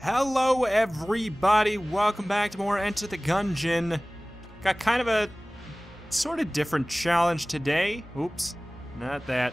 Hello, everybody. Welcome back to more Enter the Gungeon. Got kind of a sort of different challenge today. Oops, not that.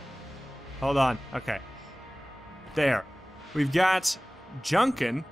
Hold on. Okay. There. We've got Junkan,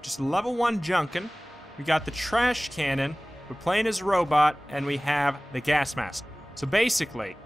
just level one Junkan. We got the trash cannon. We're playing as a robot, and we have the gas mask. So basically,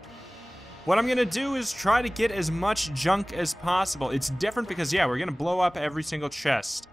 what I'm gonna do is try to get as much junk as possible. It's different because, yeah, we're gonna blow up every single chest.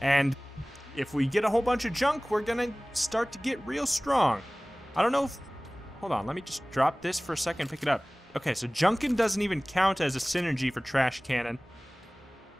And if we get a whole bunch of junk, we're gonna start to get real strong. I don't know if... Hold on, let me just drop this for a second pick it up. Okay, so Junkan doesn't even count as a synergy for Trash Cannon.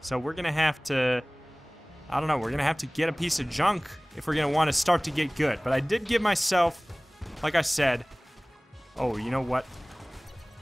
So we're gonna have to... I don't know, we're gonna have to get a piece of junk if we're gonna want to start to get good. But I did give myself, like I said... Oh, you know what?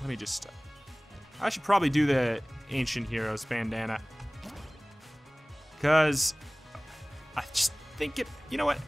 Let me just... I should probably do the Ancient Heroes bandana. Because I just think it, you know what?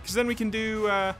Because then we can do, uh,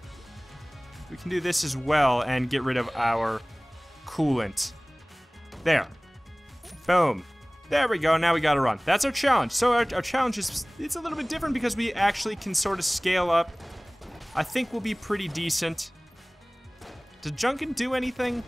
we can do this as well and get rid of our coolant. There. Boom. There we go, now we gotta run. That's our challenge. So our, our challenge is, it's a little bit different because we actually can sort of scale up. I think we'll be pretty decent. Did Junkan do anything?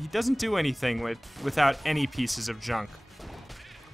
He doesn't do anything with without any pieces of junk.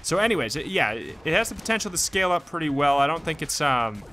So anyways, it, yeah, it has the potential to scale up pretty well. I don't think it's, um,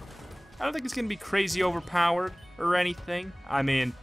I don't think it's going to be crazy overpowered or anything. I mean,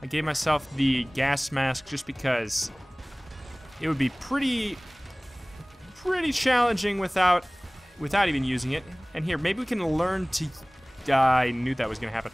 I gave myself the gas mask just because it would be pretty, pretty challenging without, without even using it. And here, maybe we can learn to, uh, I knew that was going to happen.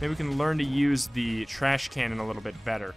Maybe we can learn to use the trash cannon a little bit better.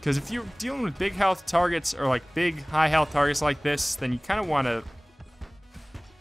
Because if you're dealing with big health targets or like big high health targets like this, then you kind of want to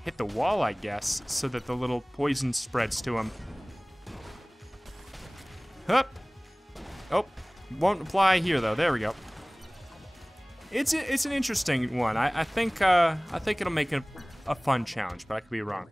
hit the wall, I guess, so that the little poison spreads to them. Hup. Oh, won't apply here though. There we go. It's a, it's an interesting one. I, I think uh, I think it'll make a, a fun challenge, but I could be wrong.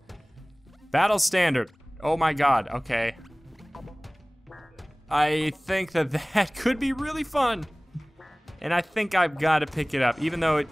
Battle standard. Oh my god. Okay. I think that that could be really fun. And I think I've got to pick it up, even though it,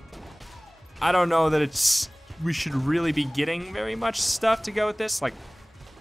I don't know that it's, we should really be getting very much stuff to go with this. Like,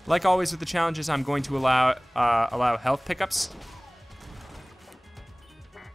like always with the challenges, I'm going to allow, uh, allow health pickups.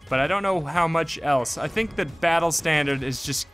But I don't know how much else. I think that battle standard is just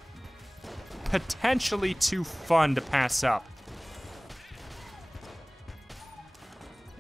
potentially too fun to pass up.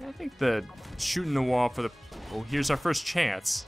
I think the shooting the wall for the, oh, here's our first chance.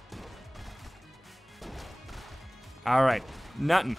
All right, nothing.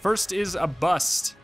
First is a bust.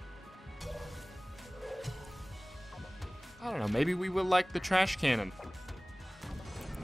I don't know, maybe we will like the trash cannon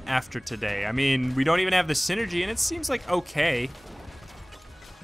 after today. I mean, we don't even have the synergy, and it seems like okay.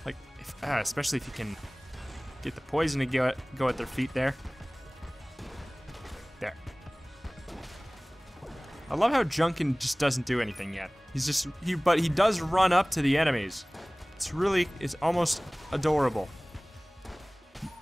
Like, if, uh, especially if you can get the poison to go, go at their feet there. There. I love how Junkan just doesn't do anything yet. He's just, he, but he does run up to the enemies. It's really, it's almost adorable.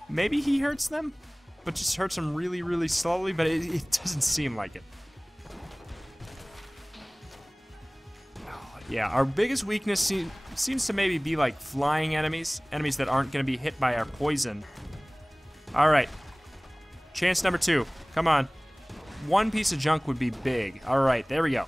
Maybe he hurts them, but just hurts them really, really slowly, but it, it doesn't seem like it. Yeah, our biggest weakness se seems to maybe be like flying enemies, enemies that aren't going to be hit by our poison. All right, chance number two, come on. One piece of junk would be big. All right, there we go.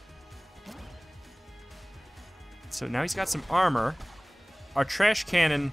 So now he's got some armor. Our trash cannon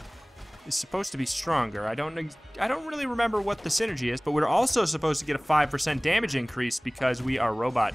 is supposed to be stronger. I don't I don't really remember what the synergy is, but we're also supposed to get a 5% damage increase because we are robot.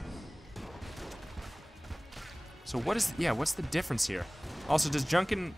So what is, yeah, what's the difference here? Also, does Junkan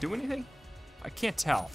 do anything? I can't tell.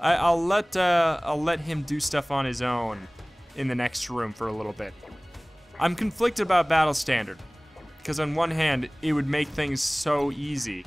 I, will let uh, I'll let him do stuff on his own in the next room for a little bit. I'm conflicted about battle standard. Because on one hand, it would make things so easy.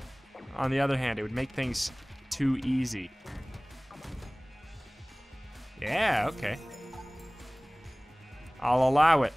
On the other hand, it would make things too easy. Yeah, okay. I'll allow it.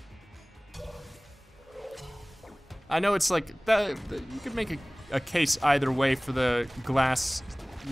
I know it's like that. You could make a, a case either way for the glass,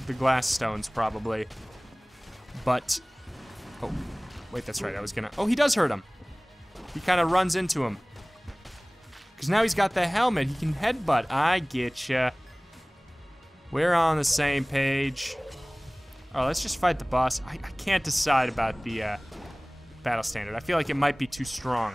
the glass stones probably. But, oh, wait, that's right. I was gonna. Oh, he does hurt him. He kind of runs into him. Because now he's got the helmet. He can headbutt. I get ya. We're on the same page. Oh, let's just fight the boss. I, I can't decide about the uh, battle standard. I feel like it might be too strong.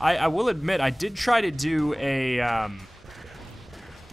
I, I will admit, I did try to do a. Um,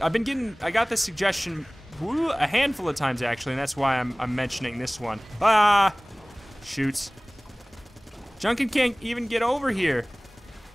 I've been getting. I got this suggestion woo, a handful of times actually, and that's why I'm, I'm mentioning this one. Ah, shoots. Junkan can't even get over here.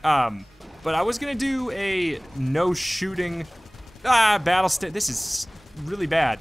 Um, but I was gonna do a no shooting. Ah, battle. This is really bad.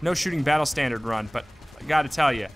No shooting battle standard run, but I gotta tell you,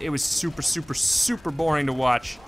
it was super, super, super boring to watch.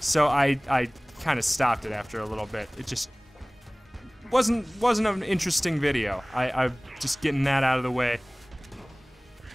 So I, I kind of stopped it after a little bit. It just wasn't wasn't an interesting video. I, I'm just getting that out of the way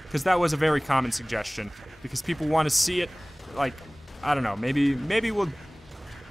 because that was a very common suggestion because people want to see it. Like, I don't know. Maybe maybe we'll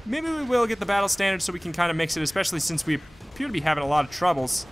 maybe we will get the battle standard so we can kind of mix it, especially since we appear to be having a lot of troubles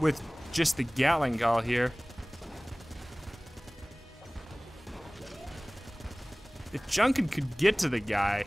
with just the Gatling Gull here. If Junkan could get to the guy,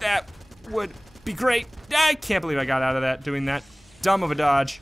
that would be great. I can't believe I got out of that doing that. Dumb of a dodge.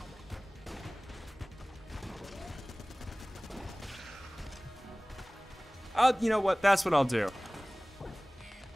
I'll, you know what? That's what I'll do.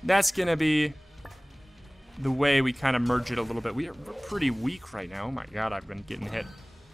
That's gonna be the way we kind of merge it a little bit. We are, we're pretty weak right now. Oh my god, I've been getting hit.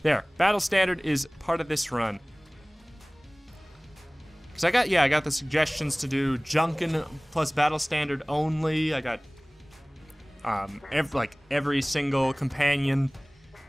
There, battle standard is part of this run. Cause I got, yeah, I got the suggestions to do Junkan plus battle standard only. I got, um, every, like every single companion,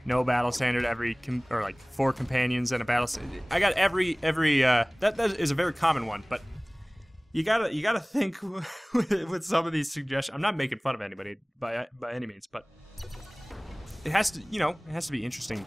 no battle standard. Every or like four companions and a battle. standard. I got every every. Uh, that that is a very common one, but you gotta you gotta think with, some of these suggestions. I'm not making fun of anybody by by any means, but it has to, you know, it has to be interesting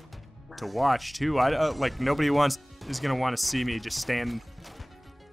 to watch too. I uh, like nobody wants is gonna want to see me just stand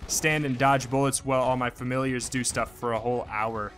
stand and dodge bullets while all my familiars do stuff for a whole hour.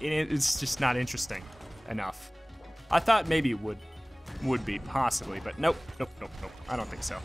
It, it's just not interesting enough. I thought maybe it would would be possibly, but nope, nope, nope, nope. I don't think so.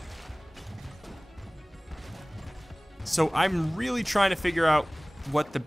So I'm really trying to figure out what the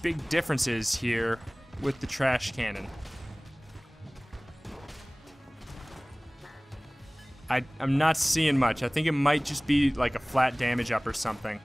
big difference is here with the trash cannon. I, I'm not seeing much. I think it might just be like a flat damage up or something.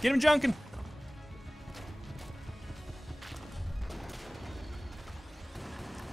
Get him junkan'.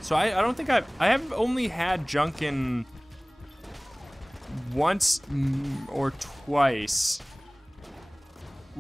So I, I don't think I've, I have only had Junkan once or twice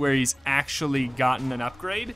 where he's actually gotten an upgrade.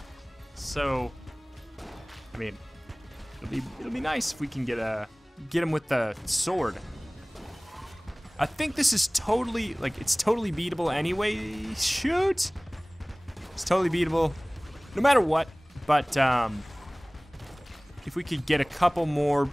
So, I mean, it'll be it'll be nice if we can get a get him with the sword. I think this is totally like it's totally beatable anyway. Shoot, it's totally beatable, no matter what. But um, if we could get a couple more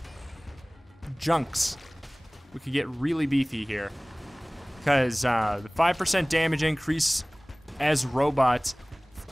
junks, we could get really beefy here. Because uh, the 5% damage increase as robots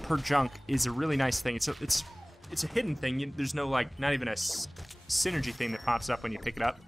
per junk is a really nice thing. It's a, it's it's a hidden thing. You, there's no like not even a synergy thing that pops up when you pick it up.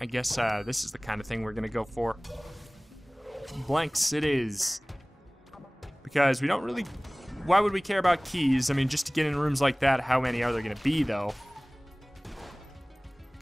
I guess uh, this is the kind of thing we're gonna go for. Blanks it is. Because we don't really, why would we care about keys? I mean, just to get in rooms like that, how many are there gonna be though?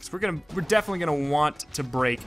Because we're gonna, we're definitely gonna want to break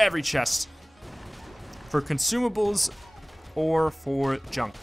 every chest for consumables or for junk.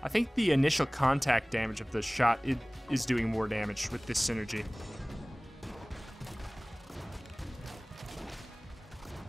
I think the initial contact damage of the shot it, is doing more damage with this synergy.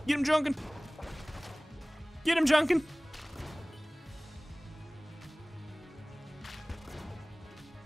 Get him junkan'. Get him junkan'.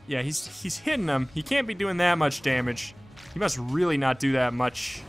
Yeah, he's he's hitting them. He can't be doing that much damage. He must really not do that much,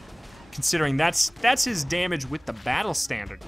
considering that's that's his damage with the battle standard.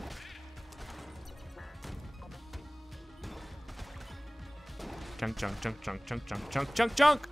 Junk, junk, junk, junk, junk, junk, junk, junk, junk.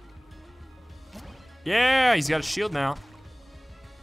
Yeah, he's got a shield now.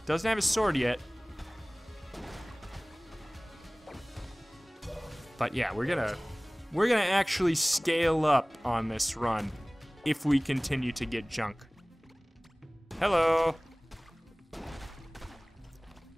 Doesn't have his sword yet. But yeah, we're gonna we're gonna actually scale up on this run if we continue to get junk. Hello.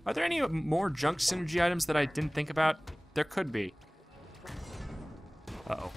Are there any more junk synergy items that I didn't think about? There could be. Uh-oh.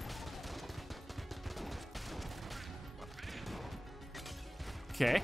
Okay.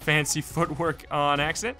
Fancy footwork on accident.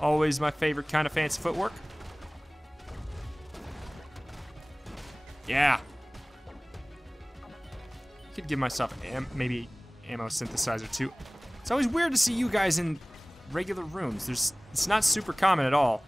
Always my favorite kind of fancy footwork. Yeah. Could give myself am maybe ammo synthesizer too. It's always weird to see you guys in regular rooms. There's it's not super common at all.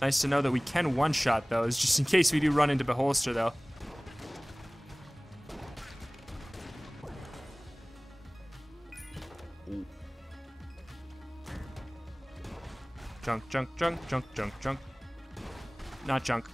Nice to know that we can one-shot those, just in case we do run into Beholster, though. Junk, junk, junk, junk, junk, junk. Not junk.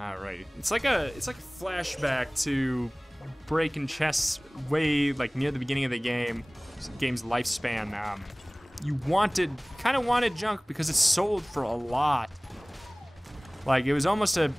Alright. It's like a it's like a flashback to breaking chests way like near the beginning of the game. Game's lifespan. Um, you wanted kind of wanted junk because it sold for a lot. Like it was almost a,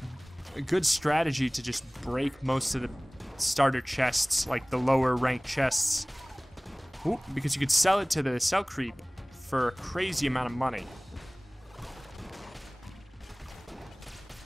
a good strategy to just break most of the starter chests, like the lower ranked chests. Ooh, because you could sell it to the sell creep for a crazy amount of money.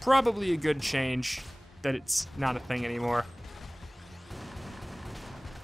Probably a good change that it's not a thing anymore.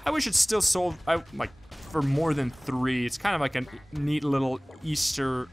I wish it still sold I, like for more than three. It's kind of like a neat little Easter.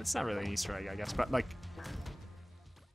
It's not really an Easter egg, I guess, but like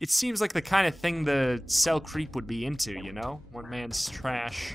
it seems like the kind of thing the sell creep would be into, you know? One man's trash.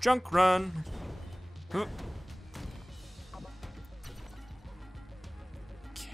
Junk run.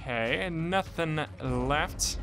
Okay, nothing left.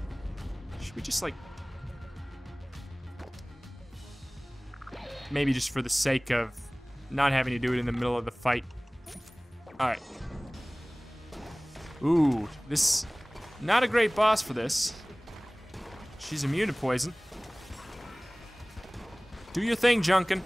Should we just like... Maybe just for the sake of not having to do it in the middle of the fight. Alright. Ooh, this... Not a great boss for this. She's immune to poison. Do your thing, Junkan.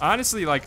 Honestly, like,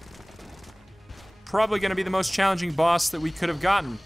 probably to be the most challenging boss that we could have gotten,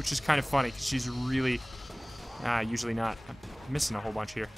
which is kind of funny because she's really, ah, usually not. I'm missing a whole bunch here.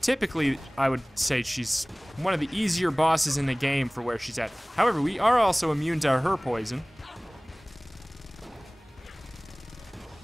Typically, I would say she's one of the easier bosses in the game for where she's at. However, we are also immune to her poison.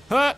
Huh!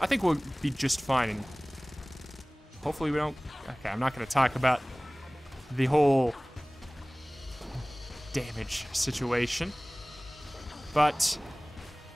I think we'll be just fine, and hopefully we don't Okay, I'm not going to talk about the whole damage situation. But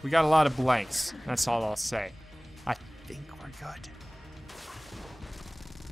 we got a lot of blanks. That's all I'll say. I think we're good.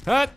That!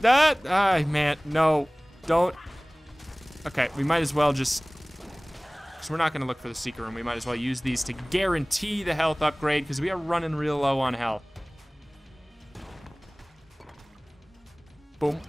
That! Ah, man, no. Don't. Okay, we might as well just... Because we're not going to look for the secret room. We might as well use these to guarantee the health upgrade because we are running real low on health. Boom.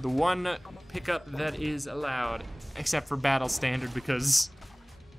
The one pickup that is allowed, except for battle standard because,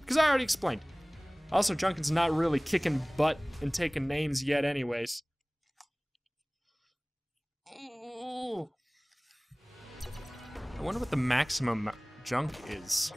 because I already explained. Also, Junkan's not really kicking butt and taking names yet anyways. I wonder what the maximum junk is.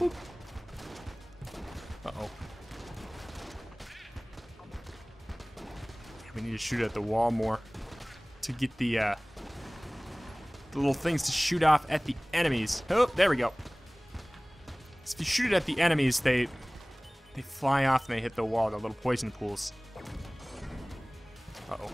Uh-oh. We need to shoot at the wall more to get the, uh, the little things to shoot off at the enemies. Oh, there we go. So if you shoot it at the enemies, they they fly off and they hit the wall, the little poison pools. Uh-oh.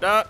Uh,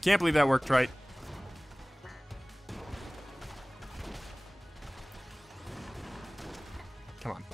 can't believe that worked right. Come on.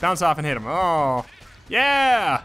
Bounce off and hit him. Oh, yeah!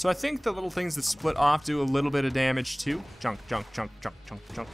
So I think the little things that split off do a little bit of damage too. Junk, junk, junk, junk, junk, junk.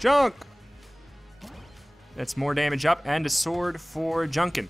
Junk! That's more damage up and a sword for Junkan.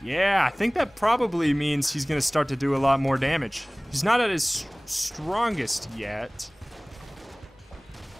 Yeah, I think that probably means he's to start to do a lot more damage. He's not at his strongest yet.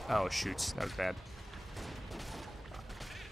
Oh, shoots. That was bad.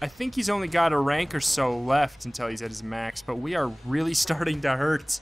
I think he's only got a rank or so left until he's at his max, but we are really starting to hurt.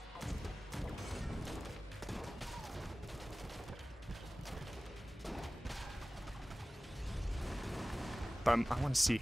But I'm, i want to see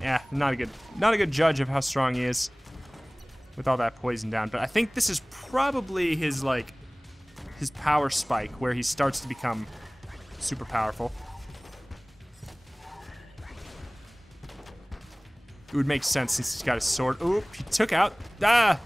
yeah, not a good, not a good judge of how strong he is with all that poison down. But I think this is probably his like his power spike where he starts to become super powerful. It would make sense since he's got a sword. Oop, he took out, ah!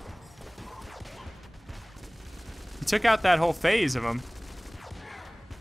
He took out that whole phase of him.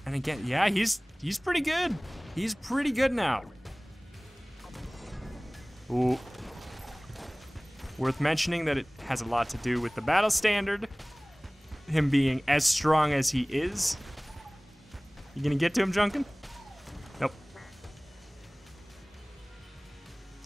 And again, yeah, he's he's pretty good. He's pretty good now. Ooh. Worth mentioning that it has a lot to do with the battle standard. Him being as strong as he is. You gonna get to him, Junkan?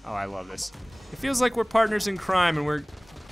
Oh, I love this. It feels like we're partners in crime and we're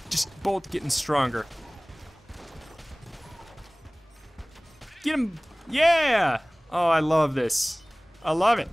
just both getting stronger. Get him. Yeah! Oh, I love this. I love it.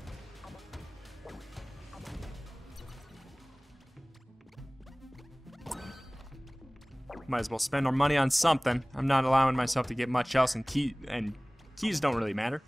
Might as well spend our money on something. I'm not allowing myself to get much else, and key and keys don't really matter.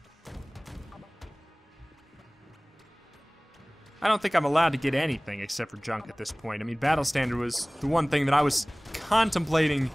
I don't think I'm allowed to get anything except for junk at this point. I mean, Battle Standard was the one thing that I was contemplating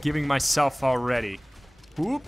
giving myself already. Whoop.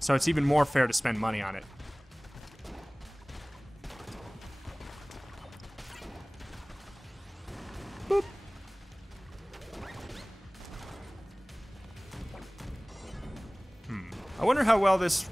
So it's even more fair to spend money on it. Hmm. I wonder how well this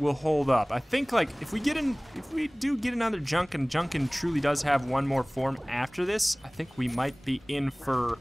will hold up. I think like if we get in, if we do get another Junkan, Junkan truly does have one more form after this. I think we might be in for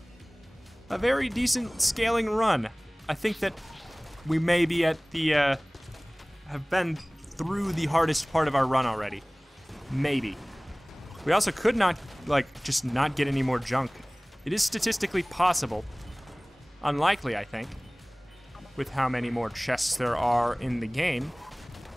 a very decent scaling run. I think that we may be at the, uh, have been through the hardest part of our run already. Maybe. We also could not, like, just not get any more junk. It is statistically possible. Unlikely, I think, with how many more chests there are in the game,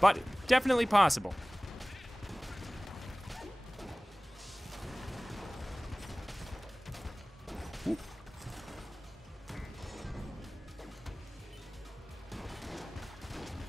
but definitely possible.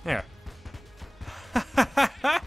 There.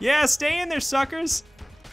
yeah, stay in there, suckers.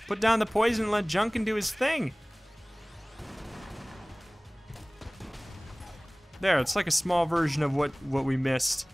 Put down the poison and let Junkan do his thing. There, it's like a small version of what, what we missed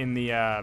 in the uh,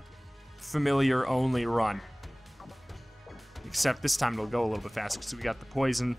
familiar only run. Except this time it'll go a little bit faster because we got the poison.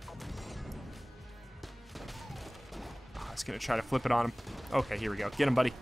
Oh, I was gonna try to flip it on him. Okay, here we go. Get him, buddy.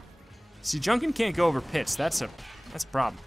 See, Junkan can't go over pits. That's a that's a problem.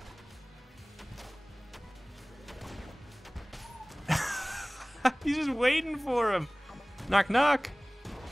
He's just waiting for him. Knock, knock.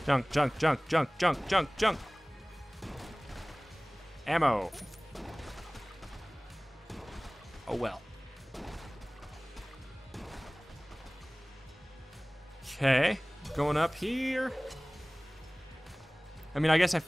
Junk, junk, junk, junk, junk, junk, junk. Ammo. Oh well. Okay, going up here. I mean, I guess I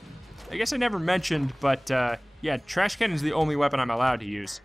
I guess I never mentioned, but uh, yeah, trash cannon is the only weapon I'm allowed to use.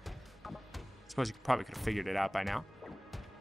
I suppose you probably could have figured it out by now.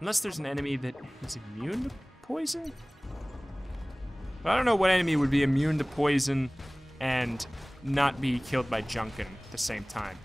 Unless there's an enemy that is immune to poison? But I don't know what enemy would be immune to poison and not be killed by Junkan at the same time.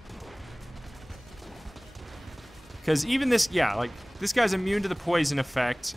Because even this, yeah, like, this guy's immune to the poison effect,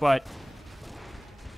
but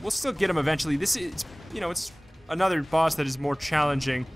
we'll still get him eventually. This is, you know, it's another boss that is more challenging.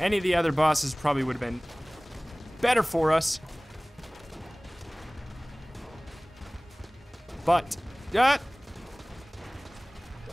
Any of the other bosses probably would have been better for us. But, uh,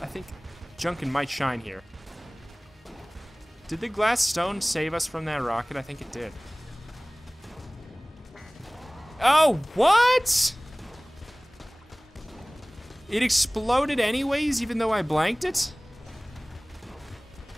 I think Junkan might shine here. Did the glass stone save us from that rocket? I think it did. Oh, what? It exploded anyways, even though I blanked it?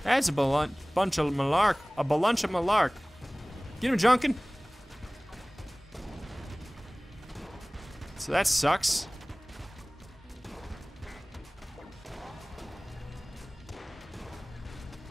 That's a bunch of malark. A bunch of malark. Get him, Junkan. So that sucks.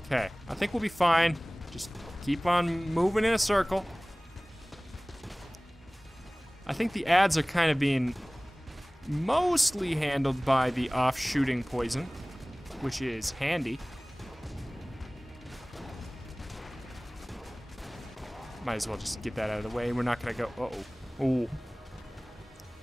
Okay, I think we'll be fine. Just keep on moving in a circle. I think the ads are kind of being mostly handled by the off-shooting poison, which is handy. Might as well just get that out of the way. We're not gonna go, uh-oh. Oh.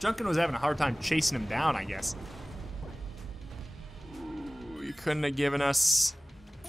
Junkan was having a hard time chasing him down, I guess. Ooh, you couldn't have given us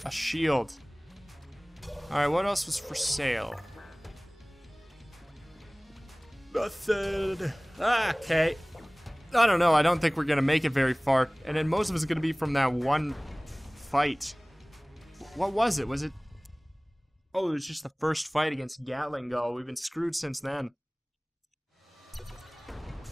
a shield. Alright, what else was for sale? Nothing. Okay. I don't know. I don't think we're going to make it very far. And then most of it's going to be from that one fight. What was it? Was it... Oh, it was just the first fight against Gatling Gull. We've been screwed since then.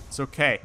It's okay.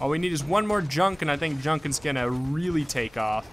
All we need is one more junk, and I think Junkan's going to really take off.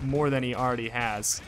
More than he already has.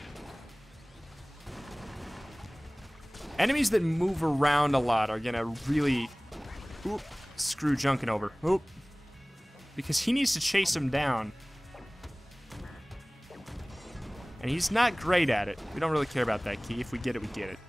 Enemies that move around a lot are gonna really oop, screw Junkan over. Oop. Because he needs to chase him down. And he's not great at it. We don't really care about that key. If we get it, we get it.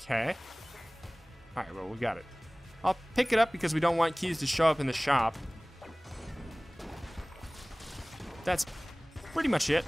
Okay. Alright, well, we got it. I'll pick it up because we don't want keys to show up in the shop. That's pretty much it.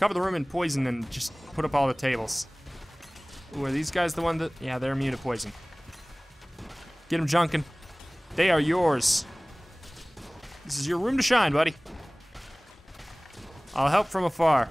Cover the room in poison and just put up all the tables. Ooh, are these guys the one that... Yeah, they're immune to poison. Get them junkan. They are yours. This is your room to shine, buddy. I'll help from afar.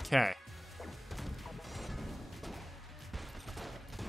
Okay.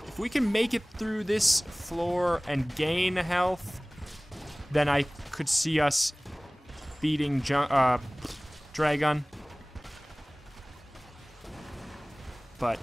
If we can make it through this floor and gain health, then I could see us beating uh, Dragun. But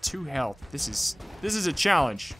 two health. This is this is a challenge.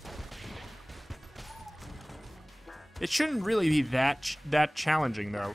It shouldn't really be that ch that challenging though.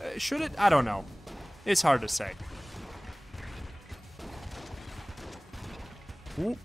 Uh, should it? I don't know. It's hard to say. Ooh.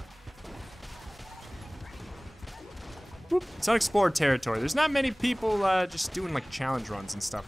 It's unexplored territory. There's not many people uh, just doing like challenge runs and stuff.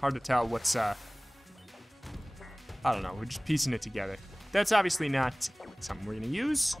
Hard to tell what's, uh, I don't know, we're just piecing it together. That's obviously not something we're gonna use.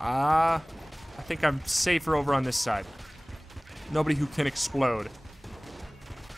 Ah, uh, I think I'm safer over on this side. Nobody who can explode.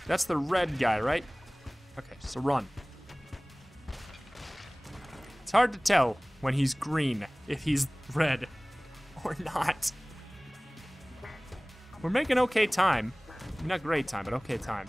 That's the red guy, right? Okay, so run. It's hard to tell when he's green if he's red. Or not. We're making okay time. Not great time, but okay time.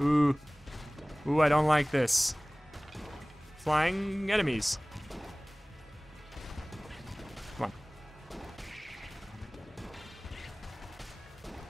Ooh. Ooh, I don't like this. Flying enemies. Come on.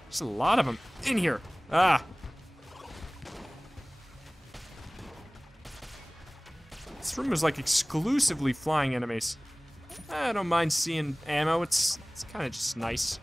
There's a lot of them in here. Ah. This room is like exclusively flying enemies. I don't mind seeing ammo. It's it's kind of just nice.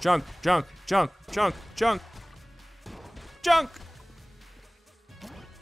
Junk, junk, junk, junk, junk, junk.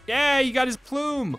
Yeah, you got his plume.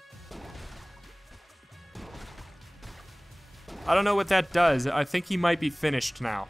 I don't know what that does. I think he might be finished now.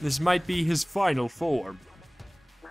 This might be his final form.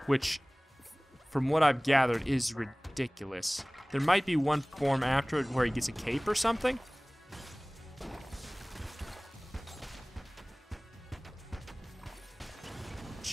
Which, from what I've gathered, is ridiculous. There might be one form after it where he gets a cape or something.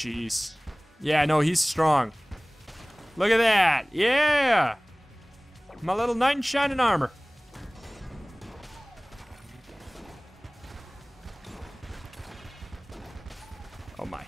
Jeez. Yeah, no, he's strong. Look at that. Yeah. My little knight in shining armor. Oh my.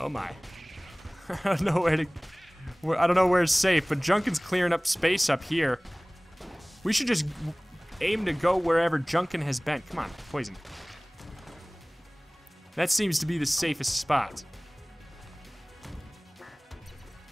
Oh my. I don't know where to... I don't know where it's safe, but Junkan's clearing up space up here. We should just aim to go wherever Junkan has been. Come on, poison. That seems to be the safest spot.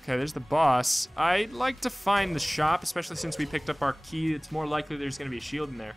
Okay, there's the boss. I'd like to find the shop, especially since we picked up our key. It's more likely there's going to be a shield in there.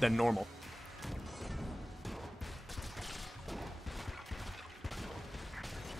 Than normal.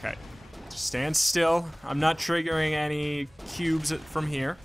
Okay. Stand still. I'm not triggering any cubes from here.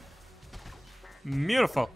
Beautiful.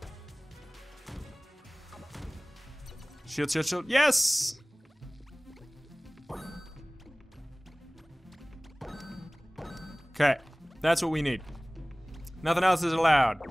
Shield, shield, shield. Yes! Okay. That's what we need. Nothing else is allowed.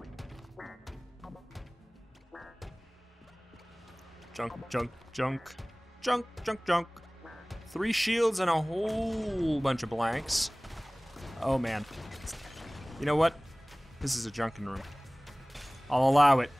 Junk, junk, junk. Junk, junk, junk. Three shields and a whole bunch of blanks. Oh man. You know what? This is a junkan room. I'll allow it.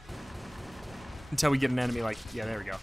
Until we get an enemy like, yeah, there we go.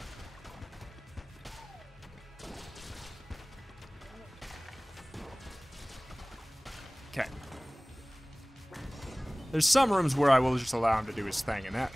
There's some rooms where I will just allow him to do his thing, and that...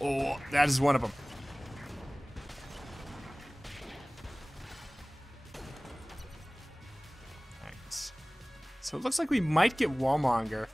Oh, that is one of them. Thanks. So it looks like we might get Wallmonger,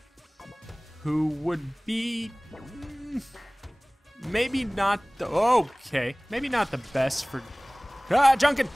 who would be... mm, maybe not the... Okay. Maybe not the best for... Ah, Junkan!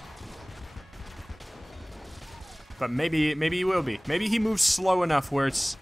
But maybe, maybe he will be. Maybe he moves slow enough where it's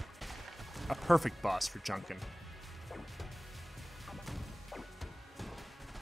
a perfect boss for Junkan.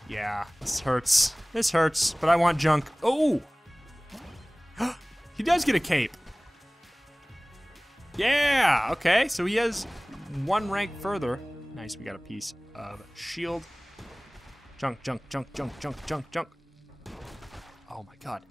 Yeah, this hurts. This hurts, but I want Junk. Oh! he does get a cape. Yeah, okay, so he has one rank further. Nice, we got a piece of shield. Junk, junk, junk, junk, junk, junk, junk. Oh my god.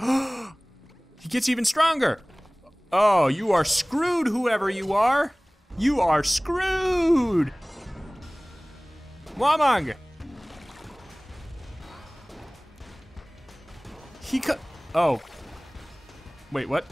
he gets even stronger. Oh, you are screwed, whoever you are. You are screwed. Wamang. He cut. Oh. Wait, what?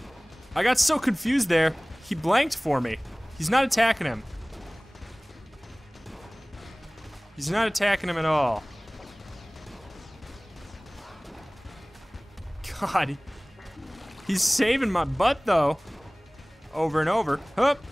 I got so confused there. He blanked for me. He's not attacking him. He's not attacking him at all. God. He's saving my butt, though. Over and over. Hup.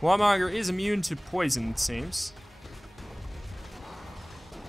Wallmonger is immune to poison, it seems.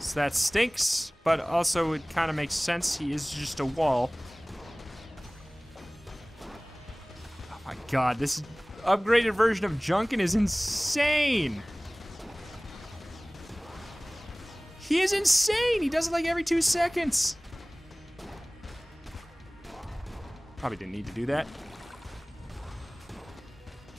So that stinks, but also it kind of makes sense. He is just a wall. Oh my god, this upgraded version of Junkan is insane. He is insane. He does it like every two seconds. Probably didn't need to do that.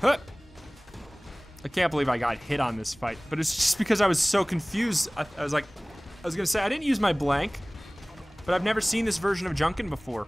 Huh. I can't believe I got hit on this fight, but it's just because I was so confused. I, I was like, I was gonna say, I didn't use my blank, but I've never seen this version of Junkan before.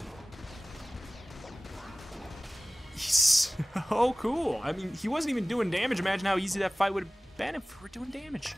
He's so cool. I mean, he wasn't even doing damage. Imagine how easy that fight would have been if we were doing damage.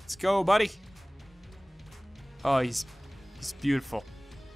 Let's go, buddy. Oh, he's he's beautiful.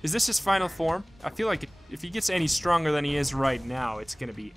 Is this his final form? I feel like if he gets any stronger than he is right now, it's gonna be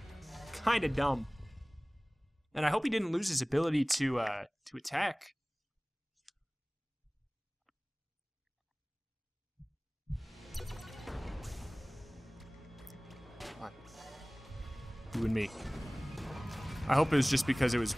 kind of dumb. And I hope he didn't lose his ability to uh, to attack. You and me. I hope it was just because it was.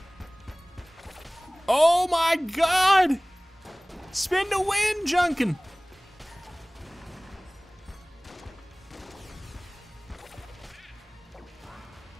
Oh my God! Spin to win, Junkan.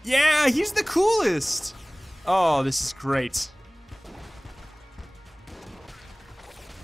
Yeah, he's the coolest. Oh, this is great.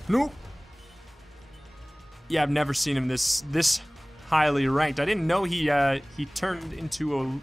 Nope. Yeah, I've never seen him this this highly ranked. I didn't know he uh he turned into a.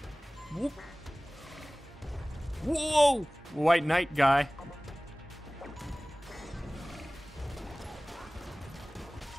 Whoa, white knight guy.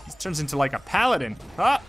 He turns into like a paladin. Ah.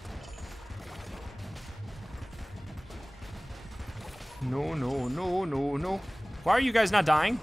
No, no, no, no, no. Why are you guys not dying?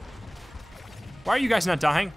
Why are you guys not dying?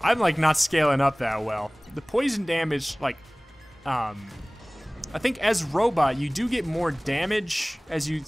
I'm like not scaling up that well. The poison damage, like, um, I think as robot, you do get more damage as you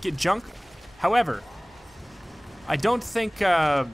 get junk. However, I don't think uh,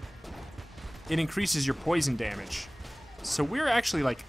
it increases your poison damage. So we're actually like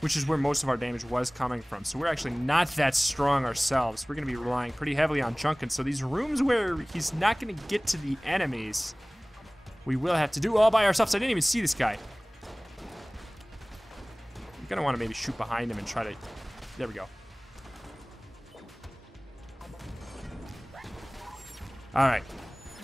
which is where most of our damage was coming from. So we're actually not that strong ourselves. We're going to be relying pretty heavily on Junkan. So these rooms where he's not going to get to the enemies, we will have to do all by ourselves. I didn't even see this guy. You're going to want to maybe shoot behind him and try to... There we go. All right.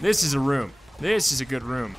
This is a room. This is a good room.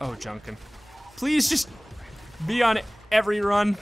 Oh, Junkan. Please just be on every run.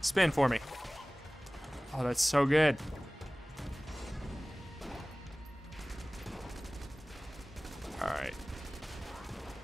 Spin for me. Oh, that's so good. All right.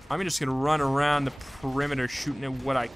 I'm just gonna run around the perimeter shooting at what I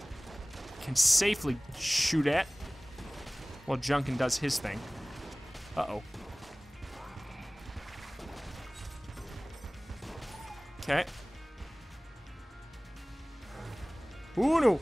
can safely shoot at while Junkan does his thing. Uh-oh. Okay. Ooh, no.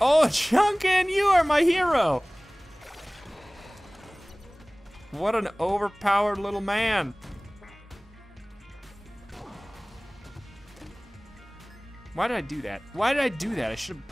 Oh, Junkan, you are my hero. What an overpowered little man. Why did I do that? Why did I do that? I should have...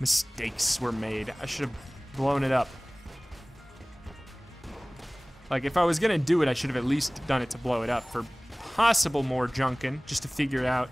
Mistakes were made. I should have blown it up. Like, if I was gonna do it, I should have at least done it to blow it up for possible more Junkan, just to figure out.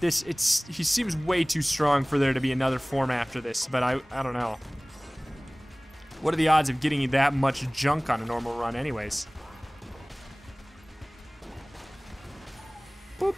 This, it's, he seems way too strong for there to be another form after this, but I, I don't know. What are the odds of getting that much junk on a normal run anyways? Boop.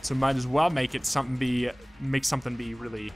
So might as well make it something be, make something be really,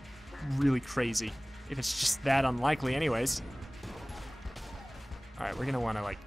really crazy. If it's just that unlikely anyways. All right, we're gonna wanna like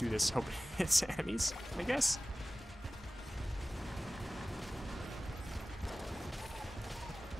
do this hoping it's enemies, I guess.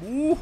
Ooh.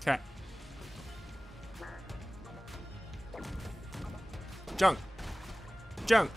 Okay. Junk. Junk.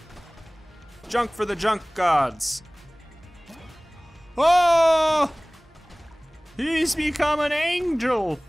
Junk for the junk gods. Oh! He's become an angel!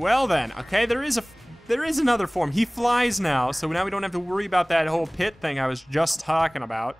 Well then, okay, there is a there is another form. He flies now, so now we don't have to worry about that whole pit thing I was just talking about.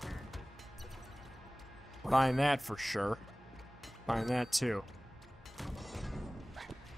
Find that for sure. Find that too.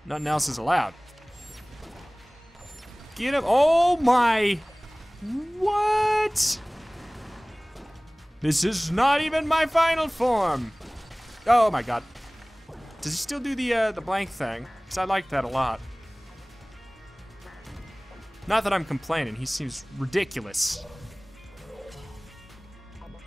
Nothing else is allowed. Get him. Oh my. What? This is not even my final form. Oh my god. Does he still do the uh, the blank thing? Because I like that a lot. Not that I'm complaining, he seems ridiculous.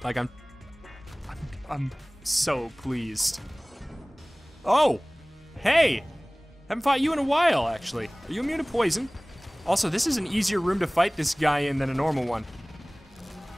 Like, I'm, I'm, I'm so pleased. Oh, hey, haven't fought you in a while, actually. Are you immune to poison? Also, this is an easier room to fight this guy in than a normal one.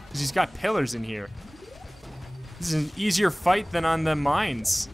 Because he's got pillars in here. This is an easier fight than on the mines.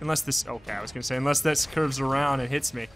Unless this, okay, I was gonna say, unless this curves around and hits me.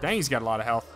Dang, he's got a lot of health.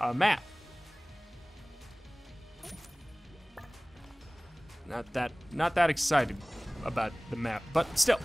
Uh, a map. Not that, not that excited about the map, but still.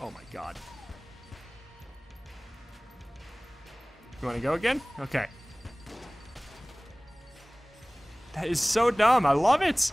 Oh my god. You wanna go again? Okay. That is so dumb, I love it!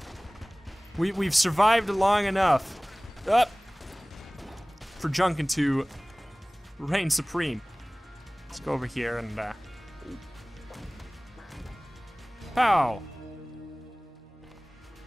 We, we've survived long enough. Up! For Junkan to reign supreme. Let's go over here and, uh... Pow!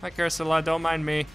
Hi, Ursula, don't mind me.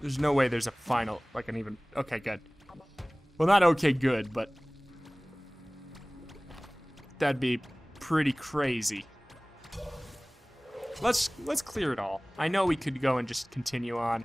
There's no way there's a final, like an even, okay, good. Well, not okay, good, but that'd be pretty crazy. Let's let's clear it all. I know we could go and just continue on.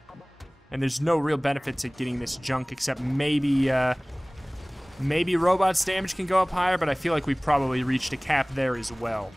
And there's no real benefit to getting this junk except maybe uh, maybe robots damage can go up higher, but I feel like we've probably reached a cap there as well.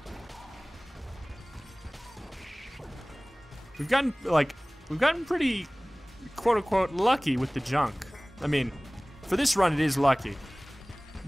We've gotten like we've gotten pretty quote unquote lucky with the junk. I mean, for this run it is lucky.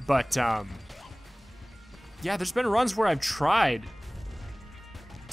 But um yeah, there's been runs where I've tried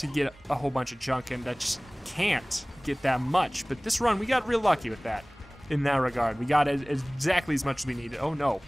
to get a whole bunch of junk and I just can't get that much. But this run, we got real lucky with that in that regard. We got as, exactly as much as we needed. Oh no.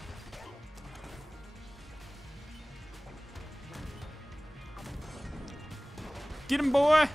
Get him, boy!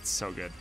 It's so good.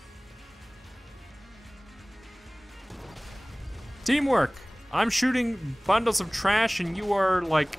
Teamwork! I'm shooting bundles of trash and you are like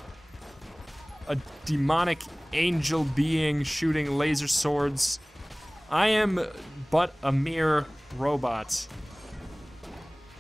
a demonic angel being shooting laser swords. I am but a mere robot.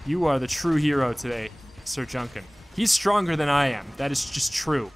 You are the true hero today, Sir Junkan. He's stronger than I am. That is just true.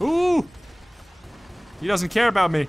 Ooh! He doesn't care about me.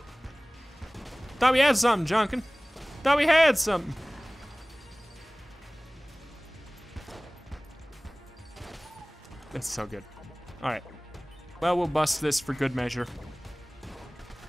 Thought we had something, Junkan. Thought we had something. That's so good. Alright. Well, we'll bust this for good measure.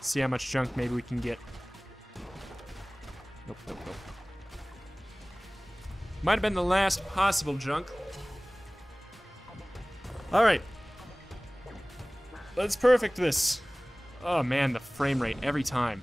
See how much junk maybe we can get. Nope, nope, nope. Might have been the last possible junk. Alright. Let's perfect this. Oh man, the frame rate every time.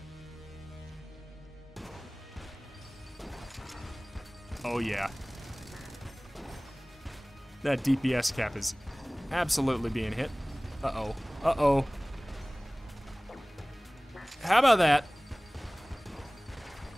Oh yeah. That DPS cap is absolutely being hit. Uh-oh. Uh-oh. How about that?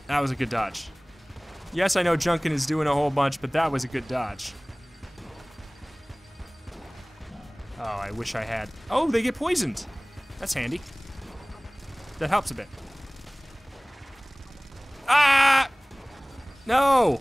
That was a good dodge. Yes, I know Junkan is doing a whole bunch, but that was a good dodge. Oh, I wish I had. Oh, they get poisoned. That's handy. That helps a bit. Ah! No!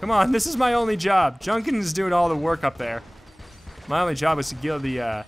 Come on, this is my only job. Junkan is doing all the work up there. My only job was to kill the, uh,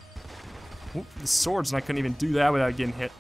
the swords, and I couldn't even do that without getting hit.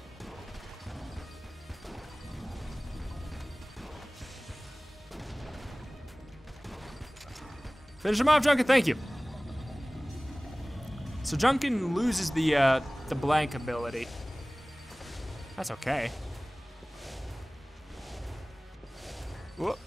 Finish him off, Junkan, thank you. So Junkan loses the, uh, the blank ability. That's okay. Whoop.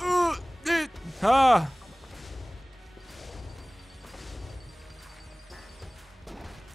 Uh, ah.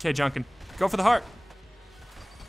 Okay, Junkan. Go for the heart.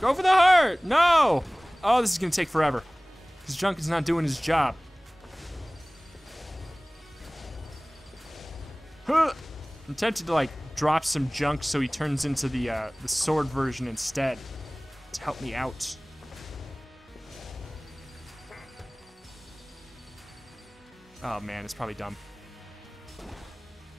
Go for the heart! No! Oh, this is gonna take forever. Because Junkan's not doing his job. Huh. I'm tempted to like drop some junk so he turns into the uh, the sword version instead to help me out. Oh man, it's probably dumb.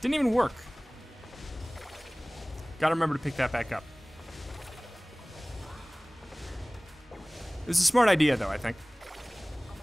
Didn't even work. Gotta remember to pick that back up. It's a smart idea though, I think.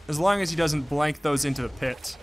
As long as he doesn't blank those into the pit.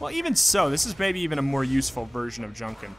Well, even so, this is maybe even a more useful version of Junkan.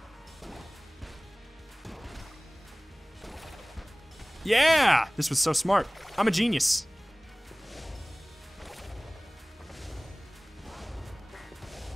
Yeah! This was so smart. I'm a genius.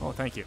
Oh, thank you.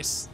Genius.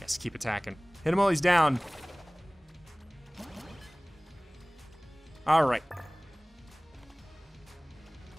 Yes, keep attacking. Hit him while he's down. All right.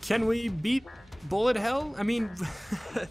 Can we beat Bullet Hell? I mean,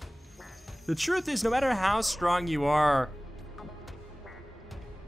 the truth is, no matter how strong you are,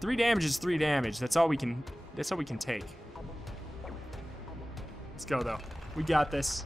three damage is three damage. That's all we can. That's all we can take. Let's go though. We got this.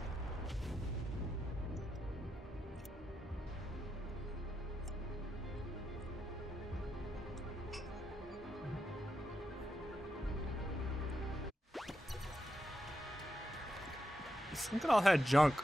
Look at all that junk.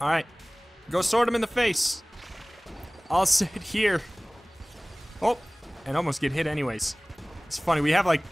Alright. Go sword him in the face. I'll sit here. Oh, and almost get hit anyways. It's funny, we have like,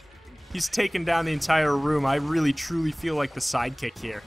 he's taken down the entire room. I really truly feel like the sidekick here.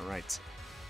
Alright.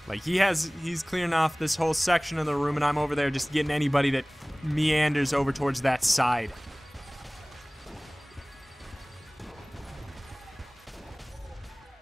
Like he has, he's clearing off this whole section of the room and I'm over there just getting anybody that meanders over towards that side.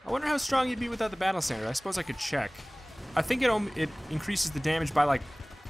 I wonder how strong you'd be without the battle standard. I suppose I could check. I think it it increases the damage by like,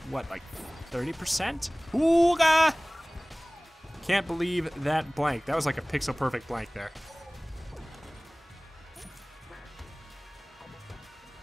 what, like 30%? Ooga! Can't believe that blank. That was like a pixel perfect blank there.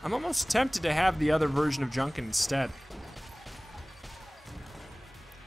I'm almost tempted to have the other version of Junkan instead.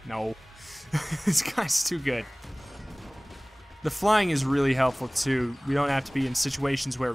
No. this guy's too good. The flying is really helpful too. We don't have to be in situations where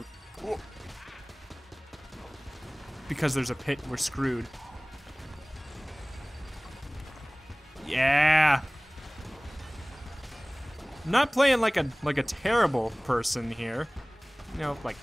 because there's a pit, we're screwed. Yeah. Not playing like a like a terrible person here. You know, like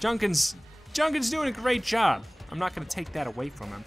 Junkan's Junkan's doing a great job. I'm not gonna take that away from him.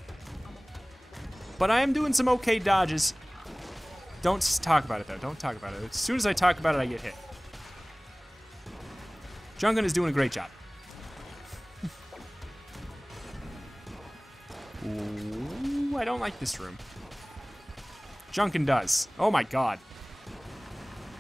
But I am doing some okay dodges. Don't talk about it though. Don't talk about it. As soon as I talk about it, I get hit. Junkan is doing a great job. Ooh, I don't like this room. Junkan does. Oh my god.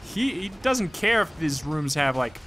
He, he doesn't care if these rooms have like...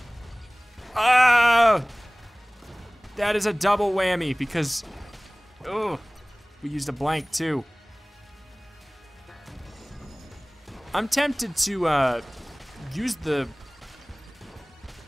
Ah! That is a double whammy because... Oh, we used a blank too. I'm tempted to uh, use the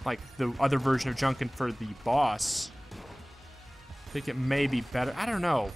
like the other version of Junkan for the boss. I think it may be better. I don't know.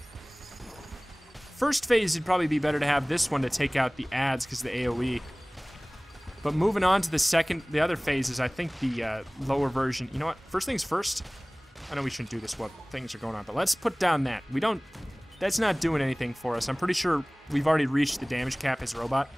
First phase it'd probably be better to have this one to take out the ads because the AoE. But moving on to the second, the other phases, I think the uh, lower version. You know what? First things first. I know we shouldn't do this while things are going on, but let's put down that. We don't. That's not doing anything for us. I'm pretty sure we've already reached the damage cap as robot.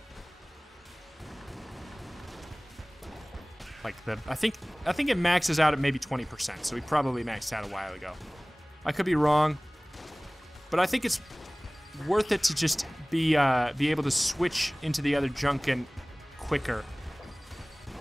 Like the, I think, I think it maxes out at maybe 20%. So we probably maxed out a while ago. I could be wrong, but I think it's worth it to just be uh, be able to switch into the other Junkan quicker.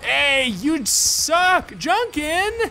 Hey, you suck, Junkan!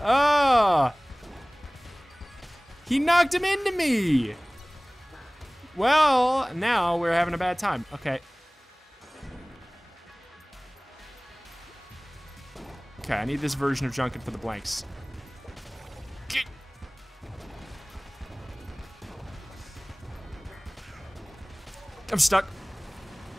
Ah. Oh. He knocked him into me. Well, now we're having a bad time. Okay. Okay, I need this version of Junkan for the blanks. I'm stuck.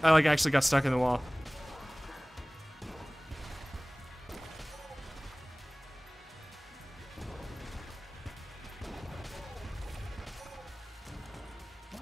I like actually got stuck in the wall.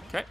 Okay.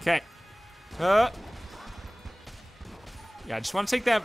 Okay. Uh. Yeah, I just want to take that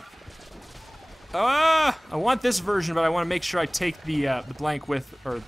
Ah! I want this version, but I want to make sure I take the uh, the blank with, or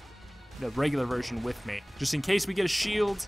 the regular version with me. Just in case we get a shield.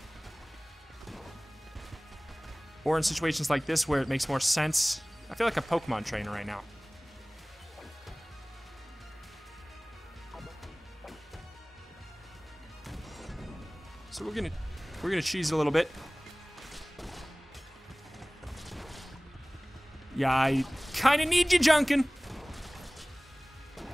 Or in situations like this where it makes more sense. I feel like a Pokemon trainer right now. So we're gonna we're gonna cheese a little bit. Yeah, I kinda need you, Junkan.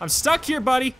I'm stuck here, buddy.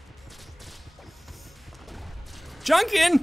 Junkan!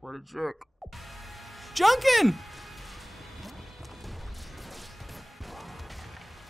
What a jerk. Junkan!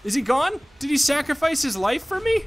Is he gone? Did he sacrifice his life for me?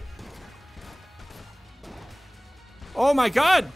Oh my god!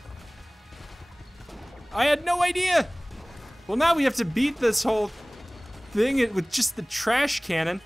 I had no idea! Well, now we have to beat this whole thing with just the trash cannon.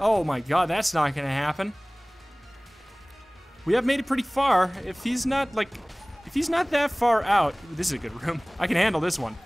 Oh my god, that's not gonna happen. We have made it pretty far. If he's not, like, if he's not that far out, this is a good room. I can handle this one.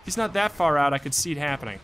If he's not that far out, I could see it happening.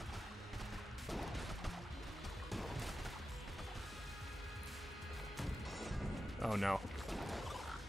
Oh no.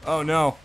Oh no.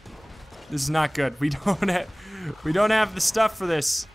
This is not good. We don't have, we don't have the stuff for this.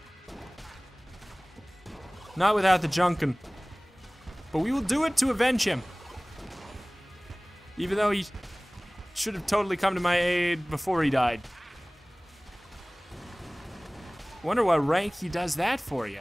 Not without the Junkan. But we will do it to avenge him. Even though he should have totally come to my aid before he died. Wonder what rank he does that for you.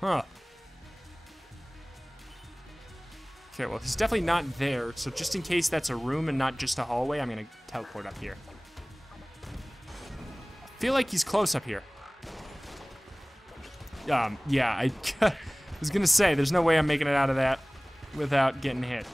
Huh. Okay, well, he's definitely not there, so just in case that's a room and not just a hallway, I'm gonna teleport up here. I feel like he's close up here. Um, yeah, I was gonna say, there's no way I'm making it out of that without getting hit.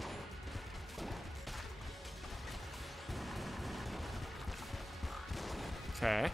Okay.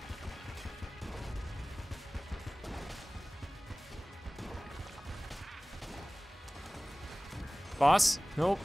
Boss? Nope.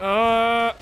Uh.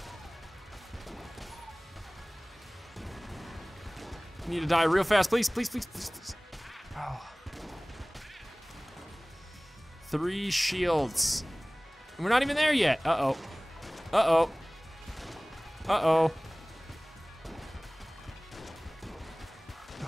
Need to die real fast, please, please, please, please, please. Oh. Three shields. And we're not even there yet. Uh-oh. Uh-oh. Uh-oh.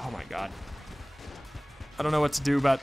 Oh my god. I don't know what to do about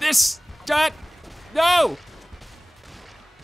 this. God. No!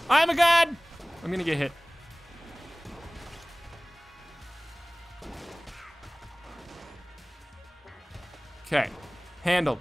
I'm a god! I'm gonna get hit. Okay. Handled.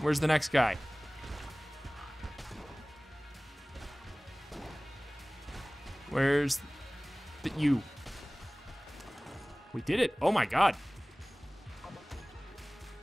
Where's the next guy? Where's the you? We did it. Oh my god.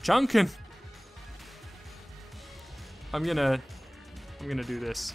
Junkan. I'm gonna I'm gonna do this.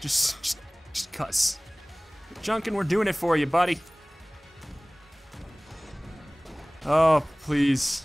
Just just just cuss. Junkan, we're doing it for you, buddy. Oh, please.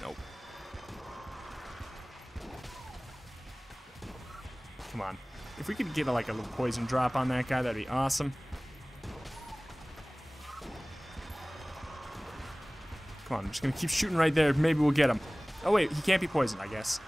Nope. Come on. If we could get a, like a little poison drop on that guy, that'd be awesome. I'm just gonna keep shooting right there. Maybe we'll get him. Oh wait, he can't be poisoned, I guess.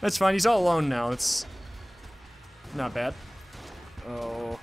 That's fine. He's all alone now. It's not bad. Oh.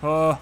Oh.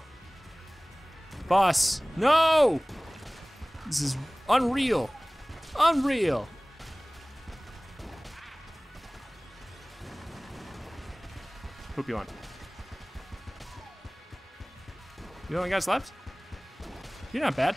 Boss. No! This is unreal. Unreal. Hope you on. You the only guys left? You're not bad.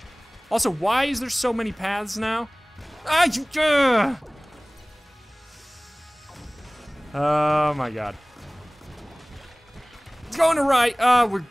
Also, why is there so many paths now? Ah, you, uh! Oh my god. It's going to right. Uh, we're...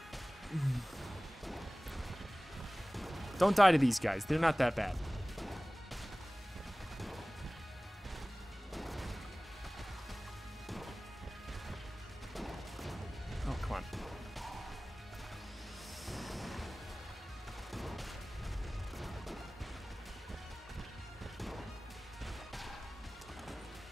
Don't die to these guys. They're not that bad.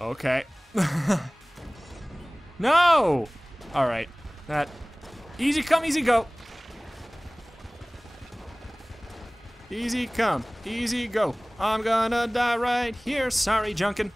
Okay. no! Alright. That. Easy come, easy go. Easy come, easy go. I'm gonna die right here. Sorry, Junkan.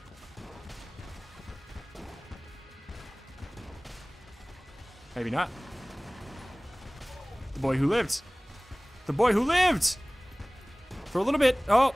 Maybe not. The boy who lived. The boy who lived! For a little bit. Oh.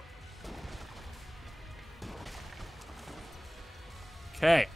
Okay.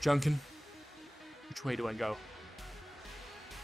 Junkan, which way do I go?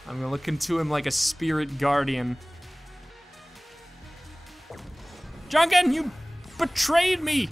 I'm gonna look into him like a spirit guardian. Junkan, you betrayed me!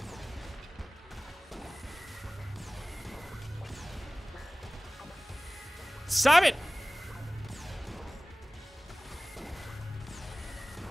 Stop it!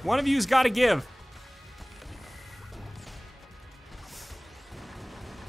One of you's gotta give.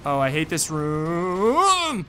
Oh, I hate this room!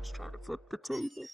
Just trying to flip the table.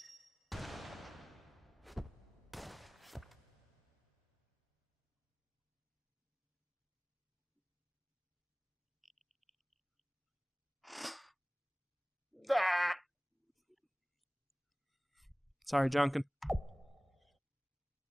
Sorry, Junkan. It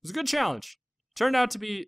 was a good challenge. Turned out to be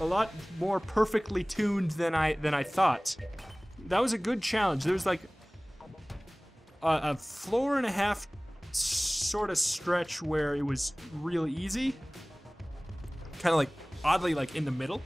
a lot more perfectly tuned than I than I thought. That was a good challenge. There was like a, a floor and a half sort of stretch where it was really easy, kind of like oddly like in the middle.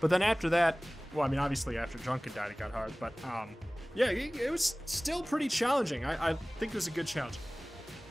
But then after that, well, I mean, obviously after Junkan died, it got hard. But um, yeah, it, it was still pretty challenging. I, I think it was a good challenge.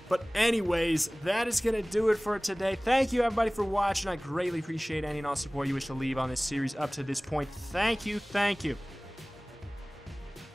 But anyways, that is going to do it for today. Thank you everybody for watching. I greatly appreciate any and all support you wish to leave on this series up to this point. Thank you, thank you.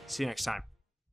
See you next time.